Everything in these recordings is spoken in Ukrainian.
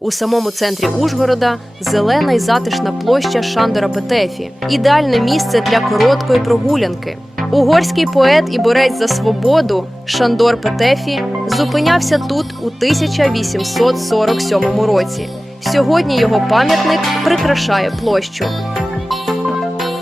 У самому центрі Ужгорода зелена й затишна площа Шандора Петефі ідеальне місце для короткої прогулянки. Угорський поет і борець за свободу Шандор Петефі зупинявся тут у 1847 році. Сьогодні його пам'ятник прикрашає площу.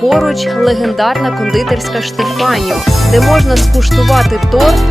Поруч легендарна кондитерська Штефаніо, де можна скуштувати торт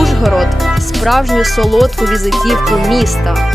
Ужгород, справжню солодку візитівку міста.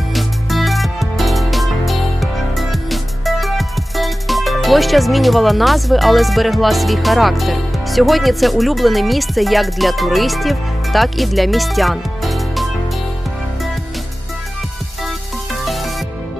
Площа змінювала назви, але зберегла свій характер. Сьогодні це улюблене місце як для туристів, так і для містян.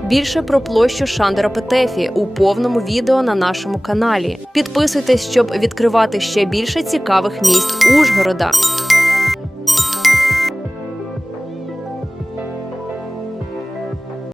Більше про площу Шандера Петефі у повному відео на нашому каналі. Підписуйтесь, щоб відкривати ще більше цікавих місць Ужгорода.